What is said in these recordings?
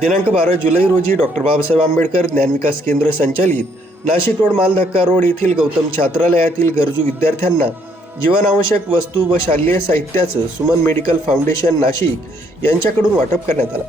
दिनांक बारा जुलै रोजी डॉक्टर बाबासाहेब आंबेडकर ज्ञानविकास केंद्र संचालित नाशिक रोड मालधक्का रोड येथील गौतम छात्रालयातील गरजू विद्यार्थ्यांना जीवनावश्यक वस्तू व शालेय साहित्याचं सुमन मेडिकल फाउंडेशन नाशिक यांच्याकडून वाटप करण्यात आलं.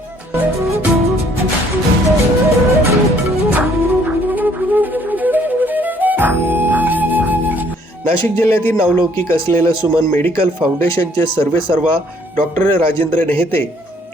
नाशिक जिल्ह्यातील नावलौकिक असलेलं सुमन मेडिकल फाउंडेशनचे सर्वेसर्वा डॉक्टर राजेंद्र नेहते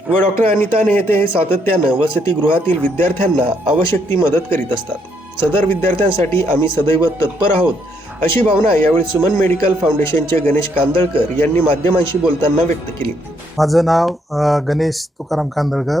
व डॉक्टर अनिता नेहते हे सातत्यानं वसतिगृहातील विद्यार्थ्यांना आवश्यक ती मदत करीत असतात. सदर विद्यार्थ्यांसाठी आम्ही सदैव तत्पर आहोत अशी भावना यावेळी सुमन मेडिकल फाउंडेशनचे गणेश कांदळकर यांनी माध्यमांशी बोलताना व्यक्त केली. माझं नाव गणेश तुकाराम कांदळकर.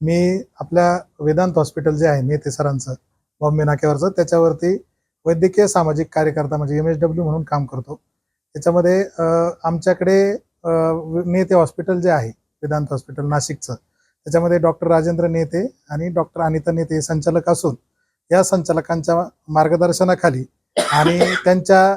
मी आपल्या वेदांत हॉस्पिटल जे आहे नेते सरांचं बॉम्बे नाक्यावरचं त्याच्यावरती वैद्यकीय सामाजिक कार्यकर्ता म्हणजे एम एस डब्ल्यू म्हणून काम करतो. त्याच्यामध्ये आमच्याकडे नेते हॉस्पिटल जे आहे वेदांत हॉस्पिटल नाशिकचं. त्याच्यामध्ये डॉक्टर राजेंद्र नेते आणि डॉक्टर अनिता नेते हे संचालक असून या संचालकांच्या मार्गदर्शनाखाली आणि त्यांच्या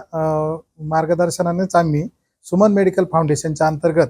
मार्गदर्शनानेच आम्ही सुमन मेडिकल फाउंडेशनच्या अंतर्गत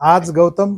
आज गौतम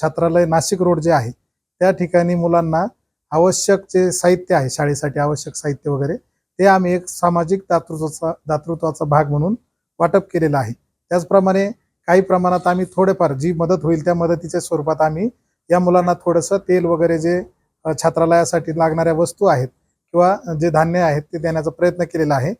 छात्रालय नाशिक रोड जे आहे त्या ठिकाणी मुलांना आवश्यक जे साहित्य आहे शाळेसाठी आवश्यक साहित्य वगैरे ते आम्ही एक सामाजिक दातृत्वाचा दातृत्वाचा भाग म्हणून वाटप केलेलं आहे. त्याचप्रमाणे काही प्रमाणात आम्ही थोडेफार जी मदत होईल त्या मदतीच्या स्वरूपात आम्ही या मुलांना थोडंसं तेल वगैरे जे छात्रालयासाठी लागणाऱ्या वस्तू आहेत किंवा जे धान्य आहेत ते देण्याचा प्रयत्न केलेला आहे.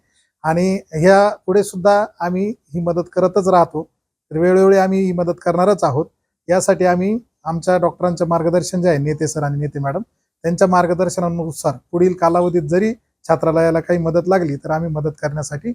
आणि ह्या पुढे सुद्धा आम्ही ही मदत करतच राहतो. तर वेळोवेळी आम्ही ही मदत करणारच आहोत. यासाठी आम्ही आमच्या डॉक्टरांचं मार्गदर्शन जे आहे नेते सर आणि नेते मॅडम त्यांच्या मार्गदर्शनानुसार पुढील कालावधीत जरी छात्रालयाला काही मदत लागली तर आम्ही मदत करण्यासाठी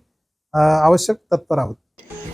आवश्यक तत्पर आहोत.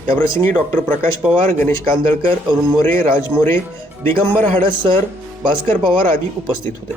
या प्रसंगी डॉक्टर प्रकाश पवार गणेश कांदळकर अरुण मोरे राज मोरे दिगंबर हडस सर भास्कर पवार आदी उपस्थित होते.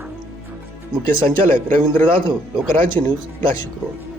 मुख्य संचालक रवींद्र जाधव लोकराज्य न्यूज नाशिक रोड